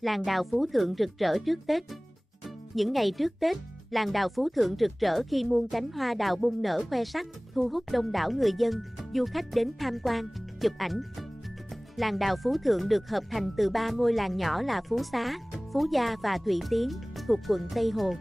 Làng đào Phú Thượng rực rỡ trước Tết. Những ngày trước Tết, làng đào Phú Thượng rực rỡ khi muôn cánh hoa đào bung nở khoe sắc, thu hút đông đảo người dân, du khách đến tham quan, chụp ảnh. Làng đào Phú Thượng được hợp thành từ ba ngôi làng nhỏ là Phú Xá, Phú Gia và Thụy Tiến, thuộc quận Tây Hồ.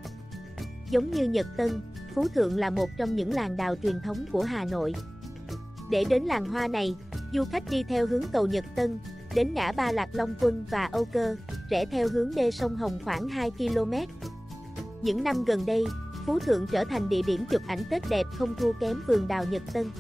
Giống như Nhật Tân, Phú Thượng là một trong những làng đào truyền thống của Hà Nội. Để đến làng hoa này, du khách đi theo hướng cầu Nhật Tân, đến ngã ba Lạc Long Quân và Âu Cơ, rẽ theo hướng đê sông Hồng khoảng 2 km. Những năm gần đây, Phú Thượng trở thành địa điểm chụp ảnh Tết đẹp không thua kém vườn đào Nhật Tân.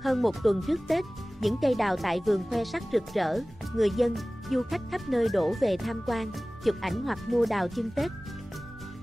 Hơn một tuần trước Tết, những cây đào tại vườn khoe sắc rực rỡ, người dân, du khách khắp nơi đổ về tham quan, chụp ảnh hoặc mua đào chưng Tết.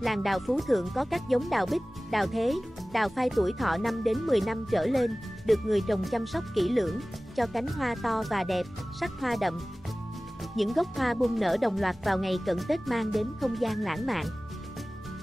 Làng đào Phú Thượng có các giống đào bích, đào thế, đào phai tuổi thọ 5 đến 10 năm trở lên, được người trồng chăm sóc kỹ lưỡng, cho cánh hoa to và đẹp, sắc hoa đậm. Những gốc hoa bung nở đồng loạt vào ngày cận Tết mang đến không gian lãng mạn.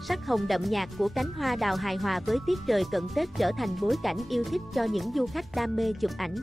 Sắc hồng đậm nhạt của cánh hoa đào hài hòa với tiết trời cận Tết trở thành bối cảnh yêu thích cho những du khách đam mê chụp ảnh.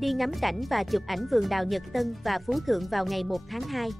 Đi ngắm cảnh và chụp ảnh vườn đào Nhật Tân và Phú Thượng vào ngày 1 tháng 2.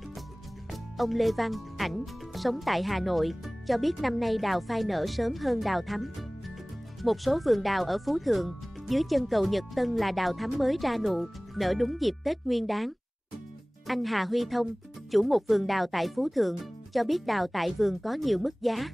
Ông Lê Văn, ảnh, sống tại Hà Nội, cho biết năm nay đào phai nở sớm hơn đào thắm. Một số vườn đào ở Phú Thượng, dưới chân cầu Nhật Tân là đào thắm mới ra nụ, nở đúng dịp Tết Nguyên Đán. Anh Hà Huy Thông, chủ một vườn đào tại Phú Thượng, cho biết đào tại vườn có nhiều mức giá.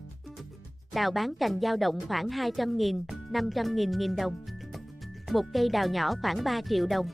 Đào bán cành dao động khoảng 200.000, 500.000 nghìn đồng. Một cây đào nhỏ khoảng 3 triệu đồng.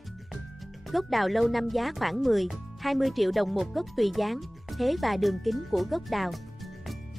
Gốc đào lâu năm giá khoảng 10, 20 triệu đồng một gốc tùy dáng, thế và đường kính của gốc đào.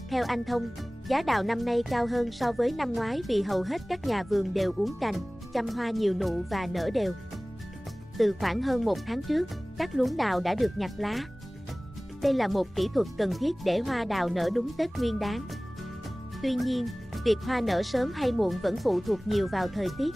Theo anh Thông, giá đào năm nay cao hơn so với năm ngoái vì hầu hết các nhà vườn đều uống cành, chăm hoa nhiều nụ và nở đều. Từ khoảng hơn một tháng trước, các luống đào đã được nhặt lá. Đây là một kỹ thuật cần thiết để hoa đào nở đúng Tết Nguyên đáng. Tuy nhiên, việc hoa nở sớm hay muộn vẫn phụ thuộc nhiều vào thời tiết.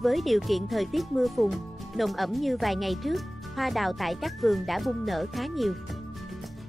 Với điều kiện thời tiết mưa phùn, nồng ẩm như vài ngày trước, hoa đào tại các vườn đã bung nở khá nhiều.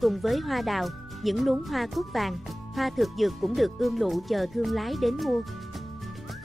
Cùng với hoa đào, những luống hoa cúc vàng, hoa thực dược cũng được ươm nụ chờ thương lái đến mua.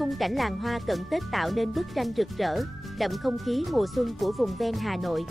Khung cảnh làng hoa cận Tết tạo nên bức tranh rực rỡ, đậm không khí mùa xuân của vùng ven Hà Nội.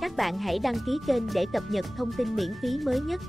Các bạn hãy đăng ký kênh để cập nhật thông tin miễn phí mới nhất.